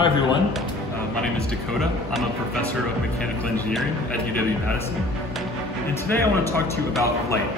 Hi everyone, uh, my name is Dakotah. I'm a professor of mechanical engineering at UW-Madison. And today I want to talk to you about light.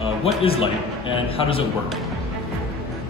Uh, what is light and how does it work?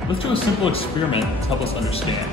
Let's do a simple experiment to help us understand.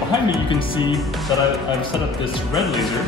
Behind me you can see that I, I've set up this red laser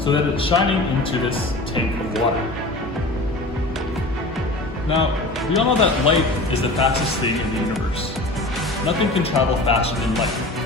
so that it's shining into this tank of water. Now, we all know that light is the fastest thing in the universe. Nothing can travel faster than light.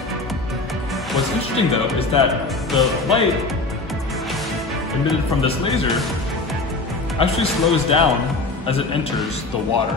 What's interesting though is that the light emitted from this laser actually slows down as it enters the water.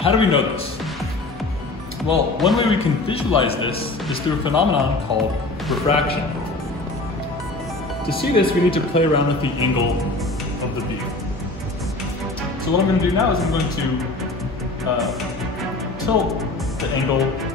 How do we know this? Well, one way we can visualize this is through a phenomenon called refraction. To see this, we need to play around with the angle of the beam. So what I'm going to do now is I'm going to uh, tilt the angle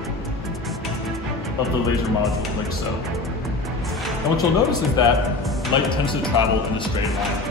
of the laser module, like so. And what you'll notice is that light tends to travel in a straight line.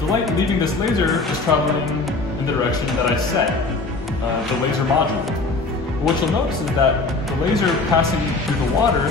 The light leaving this laser is traveling in the direction that I set, uh, the laser module. But what you'll notice is that the laser passing through the water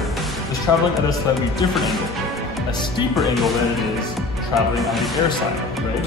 is traveling at a slightly different angle, a steeper angle than it is traveling on the air side, right?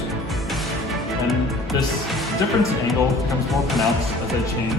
And this difference in angle becomes more pronounced as I change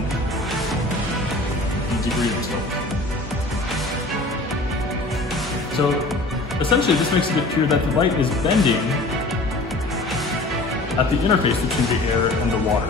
degree of tilt. So essentially this makes it appear that the light is bending at the interface between the air and the water.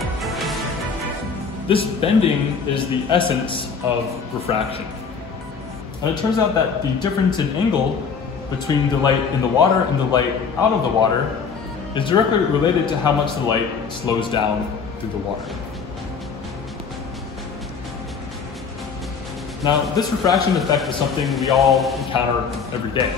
This bending is the essence of refraction. And it turns out that the difference in angle between the light in the water and the light out of the water is directly related to how much the light slows down through the water. Now, this refraction effect is something we all encounter every day.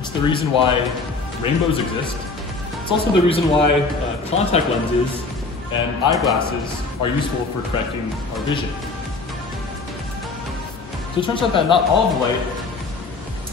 It's the reason why rainbows exist. It's also the reason why uh, contact lenses and eyeglasses are useful for correcting our vision. So it turns out that not all of the light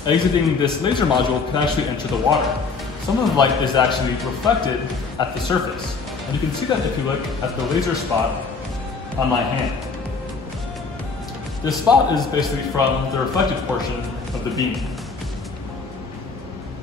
exiting this laser module can actually enter the water. Some of the light is actually reflected at the surface. And you can see that if you look at the laser spot on my hand. This spot is basically from the reflected portion of the beam.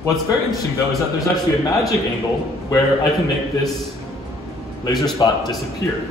What's very interesting though is that there's actually a magic angle where I can make this laser spot disappear.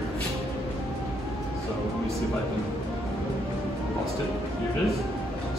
So let me see if I can, lost it, here it is.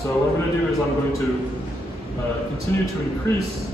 So what I'm going to do is I'm going to uh, continue to increase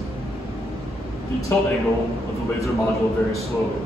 the tilt angle of the laser module very slowly.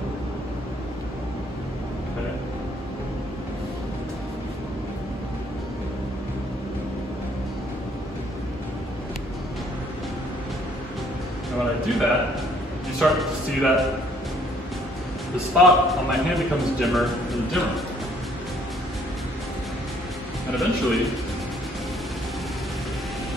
Do that, you start to see that the spot on my hand becomes dimmer and dimmer. And eventually,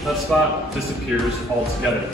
that spot disappears altogether.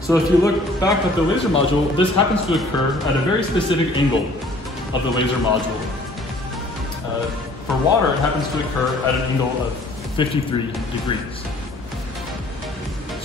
So if you look back at the laser module, this happens to occur at a very specific angle of the laser module. Uh, for water, it happens to occur at an angle of 53 degrees.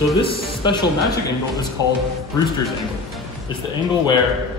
So this special magic angle is called Brewster's angle. It's the angle where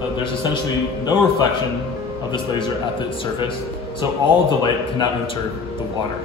uh, there's essentially no reflection of this laser at the surface, so all the light cannot enter the water.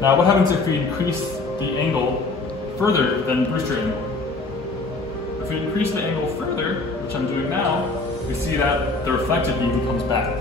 Now what happens if we increase the angle further than Brewster angle? If we increase the angle further, which I'm doing now, we see that the reflected beam comes back.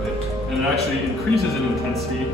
Right? And it actually increases in intensity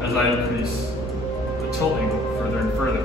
as I increase angle further and further.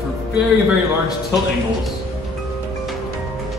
For very, very large tilt angles,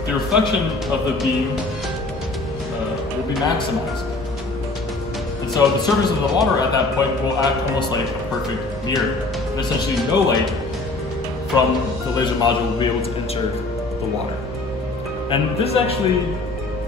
the reflection of the beam uh, will be maximized. And so the surface of the water at that point will act almost like a perfect mirror. And essentially no light from the laser module will be able to enter the water. And this is actually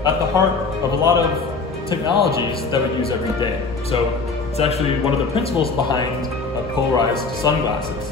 at the heart of a lot of technologies that we use every day. So it's actually one of the principles behind uh, polarized sunglasses.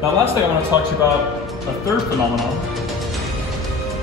Now lastly, I want to talk to you about a third phenomenon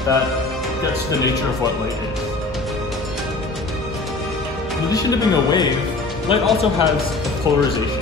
that gets to the nature of what light is. In addition to being a wave, light also has a polarization.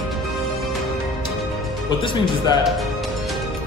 What this means is that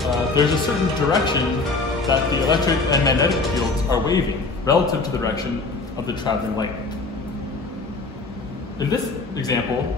uh, there's a certain direction that the electric and magnetic fields are waving relative to the direction of the traveling light. In this example,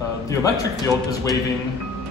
uh, the electric field is waving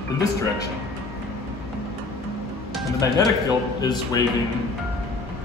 in this direction. And the magnetic field is waving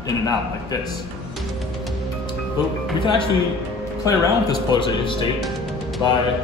in and out like this. But we can actually play around with this polarization state by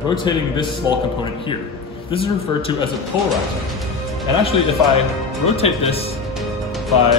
rotating this small component here. This is referred to as a polarizer. And actually, if I rotate this by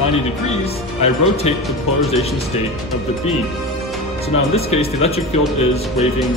90 degrees, I rotate the polarization state of the beam. So now in this case, the electric field is waving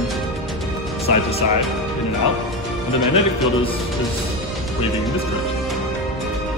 side to side, in and out, and the magnetic field is, is waving in this direction.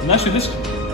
And actually this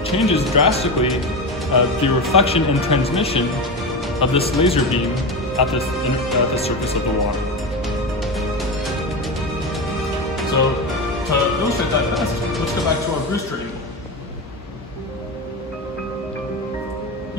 changes drastically uh, the reflection and transmission of this laser beam at, in, at the surface of the water. So to illustrate that best, let's go back to our Brewster angle.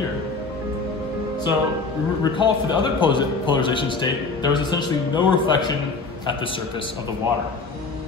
Here. So recall for the other polarization state, there was essentially no reflection at the surface of the water.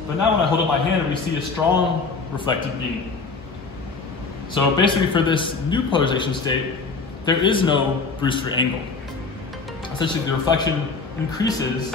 But now when I hold up my hand, we see a strong reflected beam. So basically for this new polarization state, there is no Brewster angle. Essentially the reflection increases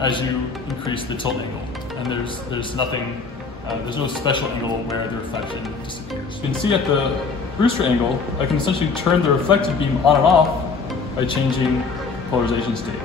as you increase the tilt angle. And there's, there's nothing, uh, there's no special angle where the reflection disappears. You can see at the Brewster angle, I can essentially turn the reflected beam on and off by changing polarization state.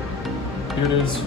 Here it is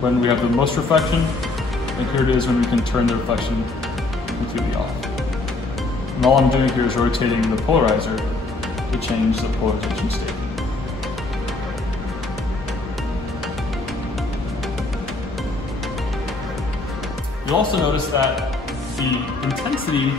when we have the most reflection, and here it is when we can turn the reflection completely off. And all I'm doing here is rotating the polarizer to change the polarization state. You'll also notice that the intensity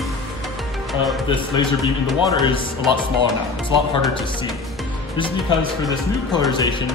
of this laser beam in the water is a lot smaller now. It's a lot harder to see. This is because for this new polarization,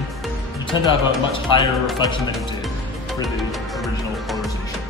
you tend to have a much higher reflection than you did for the original polarization.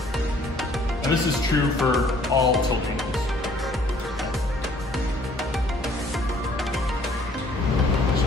And this is true for all tilt angles.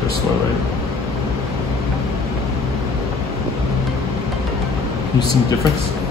slowly. You see the difference?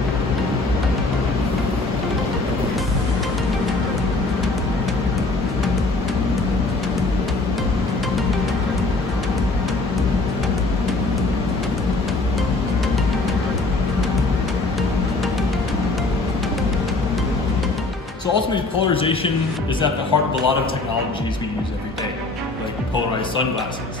Ultimately, polarization is at the heart of a lot of technologies we use every day, like polarized sunglasses.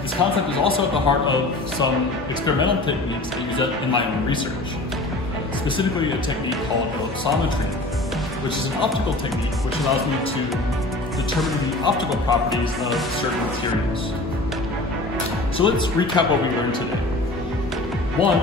This concept is also at the heart of some experimental techniques I use in my own research, specifically a technique called ellipsometry, which is an optical technique which allows me to determine the optical properties of certain materials. So let's recap what we learned today. One,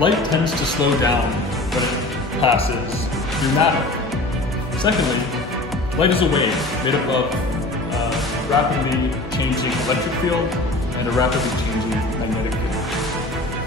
light tends to slow down when it passes through matter. Secondly, light is a wave made up of uh, rapidly changing electric field and a rapidly changing magnetic field.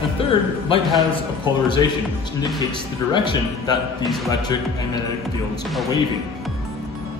And third, light has a polarization, which indicates the direction that these electric and magnetic fields are waving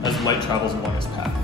as light travels along its path.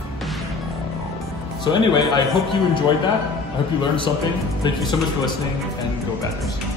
So anyway, I hope you enjoyed that. I hope you learned something. Thank you so much for listening, and go Badgers.